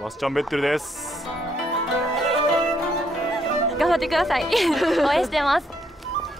バスチャンベッテルです頑張ってください応援してます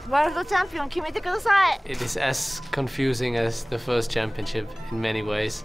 ワールドチャンピオン決めてください It is as confusing as the first championship in many ways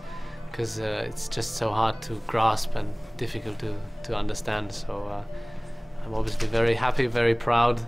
because uh, it's just so hard to grasp and difficult to, to understand. So uh, I'm obviously very happy, very proud.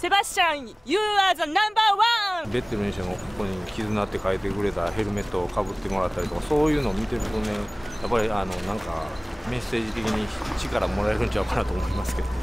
Sebastian, you are the number one! ベッテルにしてもここに「絆」って書いてくれたヘルメットをかぶってもらったりとかそういうのを見てるとねやっぱりあのなんかメッセージ的に力もらえるんちゃうかなと思いますけどね。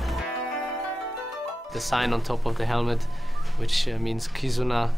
The sign on top of the helmet, which uh, means Kizuna,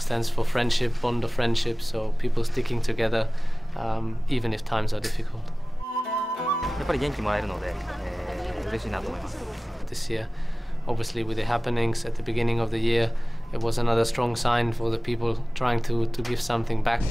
stands for friendship, bond of friendship, so people sticking together um, even if times are difficult. やっぱり元気もらえるので、えー、嬉しいなと思います。This year, obviously with the happenings at the beginning of the year, it was another strong sign for the people trying to, to give something back.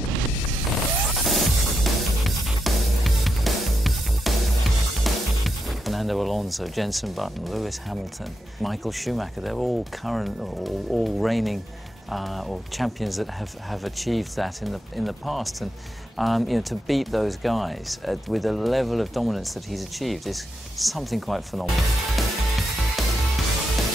Fernando Alonso, Jenson Button, Lewis Hamilton, Michael Schumacher, they're all current, all, all reigning uh, or champions that have, have achieved that in the, in the past. And um, you know, to beat those guys with the level of dominance that he's achieved is something quite phenomenal.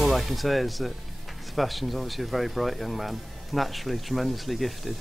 All I can say is that Sebastian's obviously a very bright young man, naturally tremendously gifted,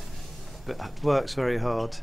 but works very hard,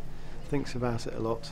thinks about it a lot.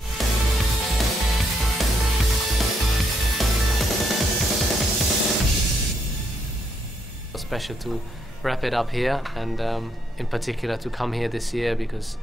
Special to wrap it up here and um, in particular to come here this year because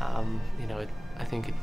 um, you know it, I think it,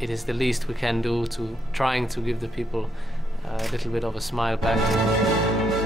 it is the least we can do to trying to give the people a little bit of a smile back.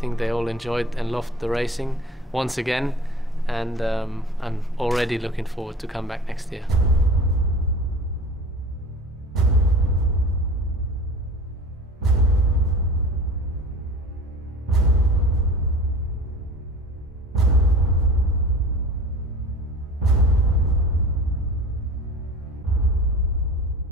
Think they all enjoyed and loved the racing once again and um, I'm already looking forward to come back next year.